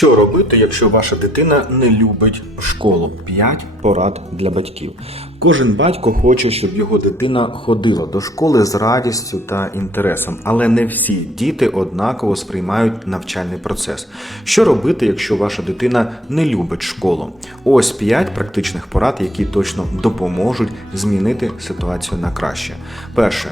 Що робити, якщо ваша дитина не любить школу? 5 порад для батьків. Кожен батько хоче, щоб його дитина ходила до школи з радістю та інтересом, але не всі діти однаково сприймають навчальний процес. Що робити, якщо ваша дитина не любить школу? Ось 5 практичних порад, які точно допоможуть змінити ситуацію на краще. Перше.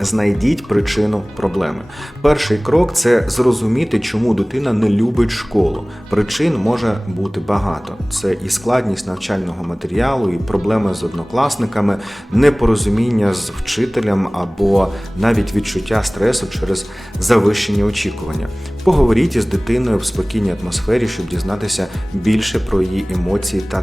Знайдіть причину проблеми. Перший крок це зрозуміти, чому дитина не любить школу. Причин може бути багато: це і складність навчального матеріалу, і проблеми з однокласниками, непорозуміння з вчителем або навіть відчуття стресу через завищені очікування. Поговоріть із дитиною в спокійній атмосфері, щоб дізнатися більше про її емоції та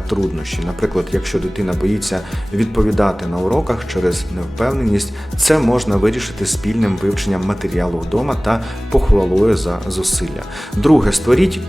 труднощі. Наприклад, якщо дитина боїться відповідати на уроках через невпевненість, це можна вирішити спільним вивченням матеріалу вдома та похвалою за зусилля. Друге, створіть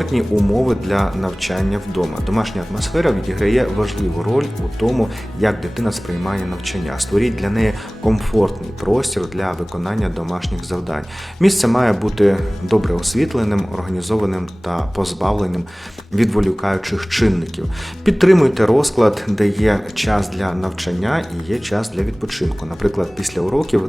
комфортні умови для навчання вдома. Домашня атмосфера відіграє важливу роль у тому, як дитина сприймає навчання. Створіть для неї комфортний простір для виконання домашніх завдань. Місце має бути добре освітленим, організованим та позбавленим відволікаючих чинників. Підтримуйте розклад, де є час для навчання і є час для відпочинку. Наприклад, після уроків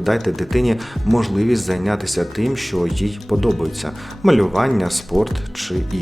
дайте дитині можливість зайнятися тим, що їй подобається: малювання, спорт чи ігри.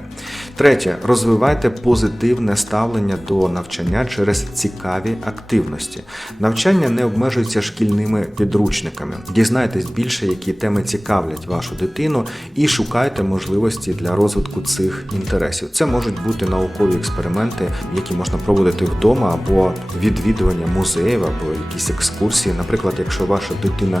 Третє, розвивайте позитивне ставлення до навчання через цікаві активності. Навчання не обмежується шкільними підручниками. Дізнайтесь більше, які теми цікавлять вашу дитину, і шукайте можливості для розвитку цих інтересів. Це можуть бути наукові експерименти, які можна проводити вдома, або відвідування музеїв, або якісь екскурсії. Наприклад, якщо ваша дитина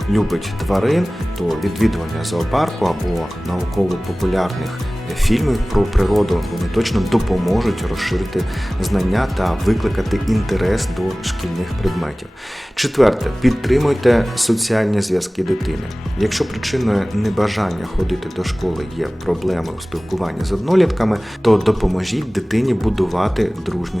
любить тварин, то відвідування зоопарку або науково-популярних фільмів про природу вони точно допоможуть розширити знання та викликати інтерес до шкільних предметів. Четверте, підтримуйте соціальні зв'язки дитини. Якщо причиною небажання ходити до школи є проблеми у спілкуванні з однолітками, то допоможіть дитині будувати дружні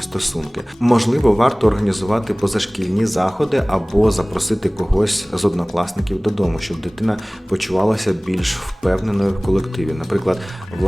стосунки. Можливо, варто організувати позашкільні заходи або запросити когось з однокласників додому, щоб дитина почувалася більш впевненою в колективі. Наприклад,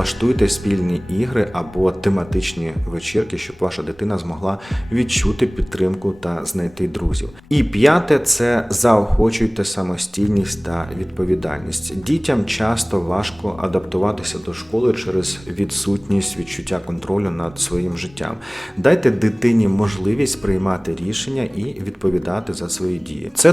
влаштуйте спільні ігри або тематичні вечірки, щоб ваша дитина змогла відчути підтримку та знайти друзів. І п'яте це заохочуйте самостійність та відповідальність. Дітям часто важко адаптуватися до школи через відсутність відчуття контролю над своїм життям. Дайте дитині можливість приймати рішення і відповідати за свої дії. Це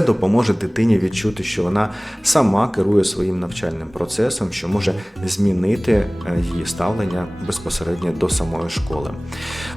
допоможе дитині відчути, що вона сама керує своїм навчальним процесом, що може змінити е, її ставлення безпосередньо до самої школи.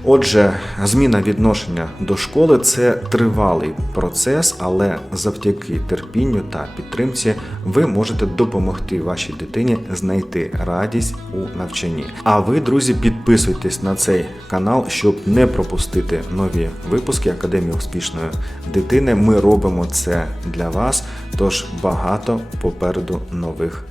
Отже, зміна відношення до школи це тривалий процес, але завдяки терпінню та підтримці ви можете допомогти вашій дитині знайти радість у навчанні. А ви, друзі, підписуйтесь на цей канал, щоб не пропустити нові випуски Академії успішної дитини. Ми робимо це для вас, тож багато попереду нових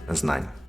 знань.